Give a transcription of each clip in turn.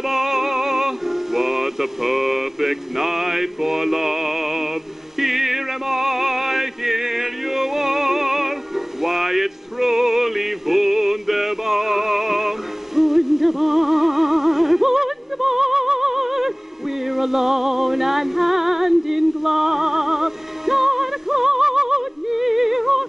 What a perfect night for love. Here am I, here you are, why it's truly wunderbar. Wunderbar, wunderbar, we're alone and hand in glove. Not a cloud near or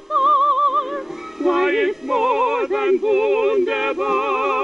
far, Why it's more than wunderbar.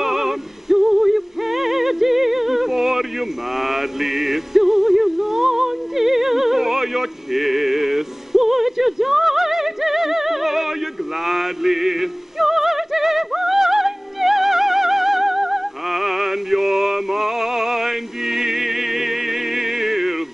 Madly, Do you long, dear? for your kiss, Would you die, dear? for you gladly, You're divine, dear. and you're mine, dear.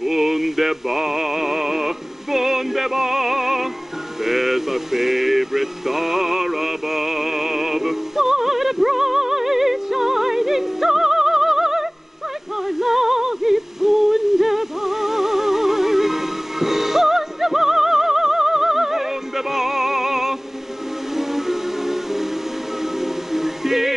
Wunderbar, wunderbar, there's a favorite star above. What a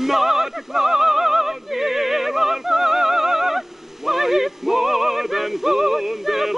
Not a cloud here on fire. Why, it's more than wunderbar.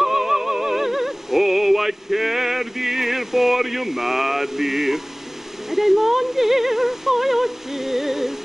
Oh, I care, dear, for you madly. And I long, dear, for your kiss.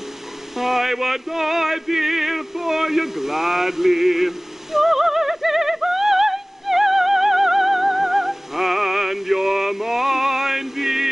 I would die, dear, for you gladly. Your divine gift. And your mind, dear.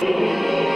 Música